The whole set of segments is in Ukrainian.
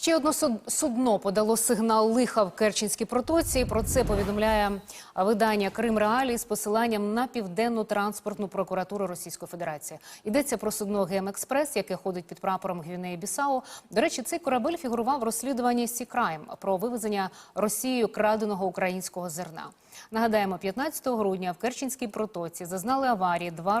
Ще одно суд- судно подало сигнал лиха в Керченській протоці. Про це повідомляє видання Крим Реалії з посиланням на південну транспортну прокуратуру Російської Федерації. Йдеться про судно Гем-Експрес, яке ходить під прапором Гвінеї Бісау. До речі, цей корабель фігурував в розслідуванні Сі Крайм про вивезення Росією краденого українського зерна. Нагадаємо, 15 грудня в Керченській протоці зазнали аварії два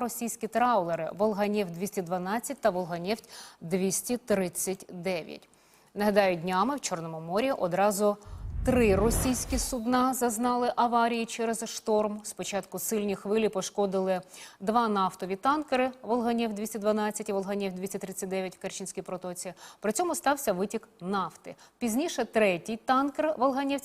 російські траулери Волганєв 212 та Волганєфть 239. Нагадаю, днями в Чорному морі одразу три російські судна зазнали аварії через шторм. Спочатку сильні хвилі пошкодили два нафтові танкери Волганєв 212 і Волганєв 239 в Керченській протоці. При цьому стався витік нафти. Пізніше третій танкер Волганєв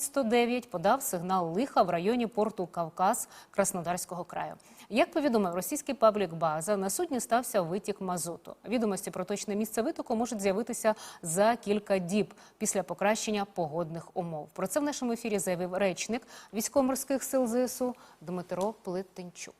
109 подав сигнал лиха в районі порту Кавказ Краснодарського краю. Як повідомив російський паблік База, на судні стався витік мазуту. Відомості про точне місце витоку можуть з'явитися за кілька діб після покращення погодних умов. Про це в нашому ефірі заявив речник військово-морських сил ЗСУ Дмитро Плетенчук.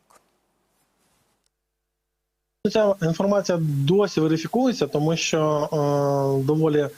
Ця інформація досі верифікується, тому що е, доволі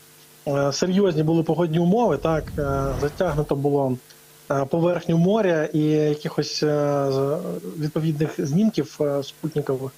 е, серйозні були погодні умови. Так е, затягнуто було е, поверхню моря і якихось е, відповідних знімків е, спутникових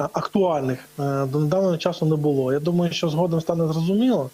е, актуальних е, до недавнього часу не було. Я думаю, що згодом стане зрозуміло,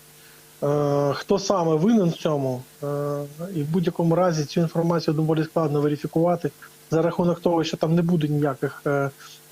хто саме винен в цьому, е, і в будь-якому разі цю інформацію доволі складно верифікувати за рахунок того, що там не буде ніяких. е,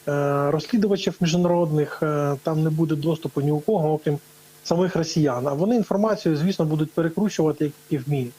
е, розслідувачів міжнародних, е, там не буде доступу ні у кого, окрім самих росіян. А вони інформацію, звісно, будуть перекручувати як і вміють.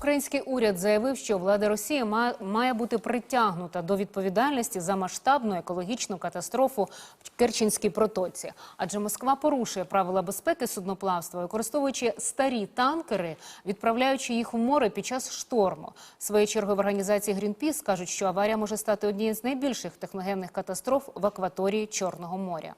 Український уряд заявив, що влада Росії ма- має бути притягнута до відповідальності за масштабну екологічну катастрофу в Керченській протоці. Адже Москва порушує правила безпеки судноплавства, використовуючи старі танкери, відправляючи їх у море під час шторму. Своєю чергою в організації Greenpeace кажуть, що аварія може стати однією з найбільших техногенних катастроф в акваторії Чорного моря.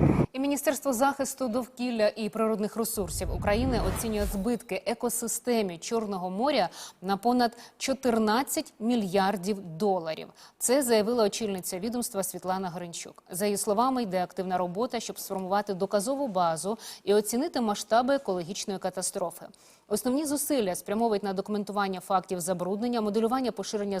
Міністерство захисту довкілля і природних ресурсів України оцінює збитки екосистемі Чорного моря на понад 14 мільярдів доларів. Це заявила очільниця відомства Світлана Гринчук. За її словами, йде активна робота, щоб сформувати доказову базу і оцінити масштаби екологічної катастрофи. Основні зусилля спрямовують на документування фактів забруднення, моделювання поширення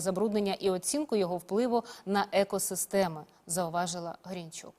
забруднення і оцінку його впливу на екосистеми, зауважила Гринчук.